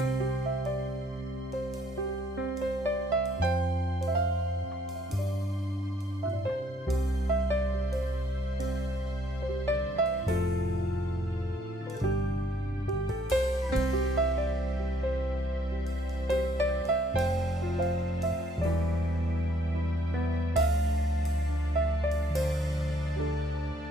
Bye.